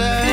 midnight.